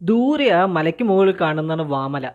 ദൂരെ ആ മലയ്ക്ക് മുകളിൽ കാണുന്നതാണ് വാമല.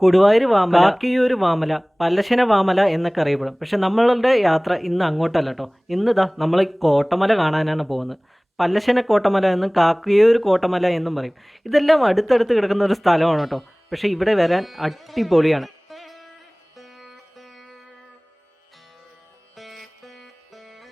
കൊടുവായൂർ വാമല കാക്കിയൂർ വാമല പല്ലശന വാമല എന്നൊക്കെ അറിയപ്പെടും. പക്ഷെ നമ്മളുടെ യാത്ര ഇന്ന് അങ്ങോട്ടല്ല കേട്ടോ ഇന്ന് ഇതാ നമ്മൾ കോട്ടമല കാണാനാണ് പോകുന്നത്. പല്ലശന കോട്ടമല എന്നും കാക്കിയൂർ കോട്ടമല എന്നും പറയും. ഇതെല്ലാം അടുത്തടുത്ത് കിടക്കുന്ന ഒരു സ്ഥലമാണ് കേട്ടോ പക്ഷെ ഇവിടെ വരാൻ അടിപൊളിയാണ്.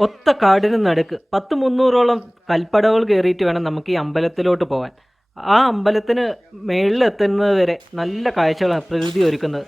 ഒത്ത കാടിന് നടുക്ക് പത്ത് മുന്നൂറോളം കൽപ്പടവുകൾ കയറിയിട്ട് വേണം നമുക്ക് ഈ അമ്പലത്തിലോട്ട് പോകാൻ ആ അമ്പലത്തിന് മേളിലെത്തുന്നത് വരെ നല്ല കാഴ്ചകളാണ് പ്രകൃതി ഒരുക്കുന്നത്.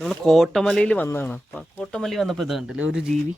നമ്മൾ കോട്ടമലയിൽ വന്നതാണ്. കോട്ടമലയിൽ വന്നപ്പോൾ ഇത് കണ്ടില്ലേ? ഒരു ജീവി.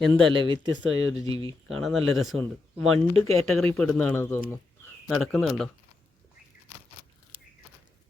എന്തല്ലേ വ്യത്യസ്തമായ ഒരു ജീവി. കാണാൻ നല്ല രസമുണ്ട്. വണ്ട് കാറ്റഗറി പെടുന്നതാണെന്ന് തോന്നുന്നു. നടക്കുന്നുണ്ടോ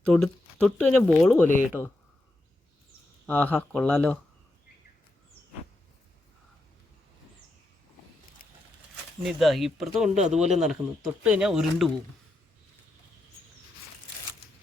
തൊടു തൊട്ട് കഴിഞ്ഞാൽ ബോൾ പോലെ കേട്ടോ. ആഹാ കൊള്ളാലോ. ഇനി ഇതാ ഇപ്പുറത്തും ഉണ്ട് അതുപോലെ നടക്കുന്നു തൊട്ട് കഴിഞ്ഞാൽ ഉരുണ്ടു പോകും.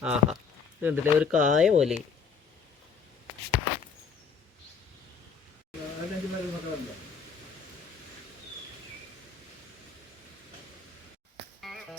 ആഹാ. ഇതുണ്ടല്ലേ ഒരു കായ പോലെ.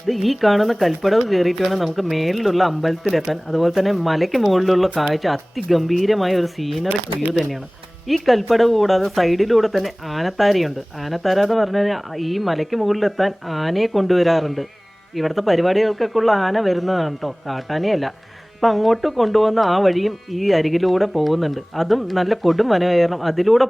ഇത് ഈ കാണുന്ന കൽപ്പടവ് കയറിയിട്ട് വേണം നമുക്ക് മേലിലുള്ള അമ്പലത്തിലെത്താൻ. അതുപോലെ തന്നെ മലയ്ക്ക് മുകളിലുള്ള കാഴ്ച അതിഗംഭീരമായ ഒരു സീനറി വ്യൂ തന്നെയാണ്. ഈ കൽപ്പട കൂടാതെ സൈഡിലൂടെ തന്നെ ആനത്താരയുണ്ട്. ആനത്താര എന്ന് പറഞ്ഞു കഴിഞ്ഞാൽ ഈ മലയ്ക്ക് മുകളിലെത്താൻ ആനയെ കൊണ്ടുവരാറുണ്ട്. ഇവിടുത്തെ പരിപാടികൾക്കൊക്കെ ഉള്ള ആന വരുന്നതാണ് കേട്ടോ കാട്ടാനയല്ല അപ്പം അങ്ങോട്ട് കൊണ്ടുവന്ന ആ വഴിയും ഈ അരികിലൂടെ പോകുന്നുണ്ട്. അതും നല്ല കൊടും വനമായിരുന്നു അതിലൂടെ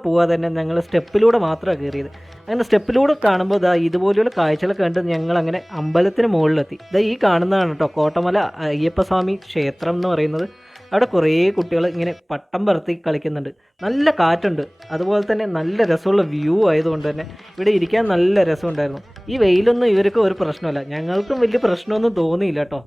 പോകാതെ തന്നെ ഞങ്ങൾ സ്റ്റെപ്പിലൂടെ മാത്രമാണ് കയറിയത് അങ്ങനെ സ്റ്റെപ്പിലൂടെ കാണുമ്പോൾ ഇതാ ഇതുപോലെയുള്ള കാഴ്ചകളൊക്കെ കണ്ട് ഞങ്ങൾ അങ്ങനെ അമ്പലത്തിന് മുകളിലെത്തി. ഇതാ ഈ കാണുന്നതാണ് കേട്ടോ കോട്ടമല അയ്യപ്പസ്വാമി ക്ഷേത്രം എന്ന് പറയുന്നത്. അവിടെ കുറേ കുട്ടികൾ ഇങ്ങനെ പട്ടം പറത്തി കളിക്കുന്നുണ്ട്. നല്ല കാറ്റുണ്ട്. അതുപോലെ തന്നെ നല്ല രസമുള്ള വ്യൂ ആയതുകൊണ്ട് തന്നെ ഇവിടെ ഇരിക്കാൻ നല്ല രസമുണ്ടായിരുന്നു. ഈ വെയിലൊന്നും ഇവർക്ക് ഒരു പ്രശ്നമല്ല. ഞങ്ങൾക്കും വലിയ പ്രശ്നമൊന്നും തോന്നിയില്ല കേട്ടോ.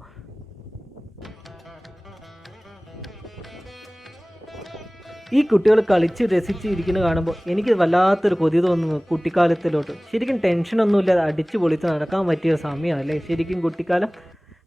ഈ കുട്ടികൾ കളിച്ച് രസിച്ച് ഇരിക്കുന്നത് കാണുമ്പോൾ എനിക്ക് വല്ലാത്തൊരു കൊതി തോന്നുന്നു കുട്ടിക്കാലത്തിലോട്ട്. ശരിക്കും ടെൻഷനൊന്നുമില്ലാതെ അടിച്ചു പൊളിച്ച് നടക്കാൻ പറ്റിയ സമയമല്ലേ. ശരിക്കും കുട്ടിക്കാലം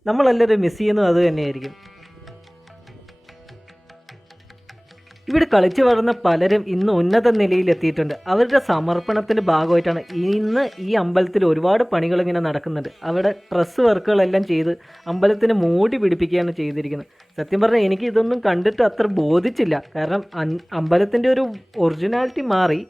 നമ്മളെല്ലാവരും മിസ് ചെയ്യുന്നത് അത് തന്നെയായിരിക്കും. ഇവിടെ കളിച്ചു വളർന്ന പലരും ഇന്ന് ഉന്നത നിലയിൽ എത്തിയിട്ടുണ്ട്. അവരുടെ സമർപ്പണത്തിന്റെ ഭാഗമായിട്ടാണ് ഇന്ന് ഈ അമ്പലത്തിൽ ഒരുപാട് പണികൾ ഇങ്ങനെ നടക്കുന്നുണ്ട്. അവിടെ ഡ്രസ്സ് വർക്കുകളെല്ലാം ചെയ്ത് അമ്പലത്തിന് മൂടി പിടിപ്പിക്കുകയാണ് ചെയ്തിരിക്കുന്നത്. സത്യം പറഞ്ഞാൽ എനിക്ക് ഇതൊന്നും കണ്ടിട്ട് അത്ര ബോധിച്ചില്ല. കാരണം അമ്പലത്തിന്റെ ഒരു ഒറിജിനാലിറ്റി മാറി.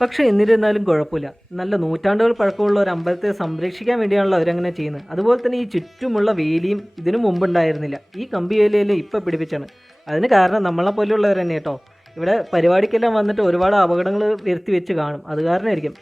പക്ഷേ എന്നിരുന്നാലും കുഴപ്പമില്ല. നല്ല നൂറ്റാണ്ടുകൾ പഴക്കമുള്ള ഒരു അമ്പലത്തെ സംരക്ഷിക്കാൻ വേണ്ടിയാണല്ലോ അവരങ്ങനെ ചെയ്യുന്നത്. അതുപോലെ തന്നെ ഈ ചുറ്റുമുള്ള വേലിയും ഇതിനു മുമ്പുണ്ടായിരുന്നില്ല. ഈ കമ്പി വേലിയിൽ ഇപ്പോൾ പിടിപ്പിച്ചാണ്. അതിന് കാരണം നമ്മളെ പോലെയുള്ളവർ തന്നെ കേട്ടോ. ഇവിടെ പരിപാടിക്കെല്ലാം വന്നിട്ട് ഒരുപാട് അപകടങ്ങൾ വരുത്തി വെച്ച് കാണും. അത് കാരണമായിരിക്കും.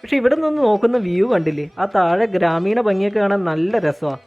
പക്ഷെ ഇവിടെ നിന്ന് നോക്കുന്ന വ്യൂ കണ്ടില്ലേ? ആ താഴെ ഗ്രാമീണ ഭംഗിയൊക്കെ കാണാൻ നല്ല രസമാണ്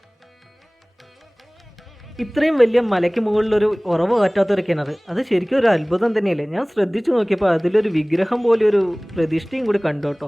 ഇത്രയും വലിയ മലയ്ക്ക് മുകളിലൊരു ഉറവ് പറ്റാത്തൊരു കിണർ അത് ശരിക്കും ഒരു അത്ഭുതം തന്നെയല്ലേ? ഞാൻ ശ്രദ്ധിച്ചു നോക്കിയപ്പോൾ അതിലൊരു വിഗ്രഹം പോലെ ഒരു പ്രതിഷ്ഠയും കൂടി കണ്ടു കേട്ടോ.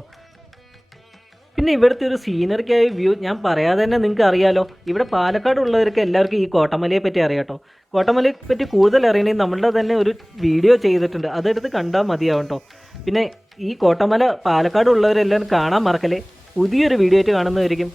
പിന്നെ ഇവിടുത്തെ ഒരു സീനറിക്കായ വ്യൂ ഞാൻ പറയാതെ തന്നെ നിങ്ങൾക്ക് അറിയാലോ. ഇവിടെ പാലക്കാട് ഉള്ളവർക്ക് എല്ലാവർക്കും ഈ കോട്ടമലയെ പറ്റി അറിയാട്ടോ കോട്ടമലയെ പറ്റി കൂടുതൽ അറിയണമെങ്കിൽ നമ്മളുടെ തന്നെ ഒരു വീഡിയോ ചെയ്തിട്ടുണ്ട്. അതെടുത്ത് കണ്ടാൽ മതിയാവും പിന്നെ ഈ കോട്ടമല പാലക്കാട് ഉള്ളവരെല്ലാം കാണാൻ മറക്കലേ പുതിയൊരു വീഡിയോ ആയിട്ട് കാണുന്നതായിരിക്കും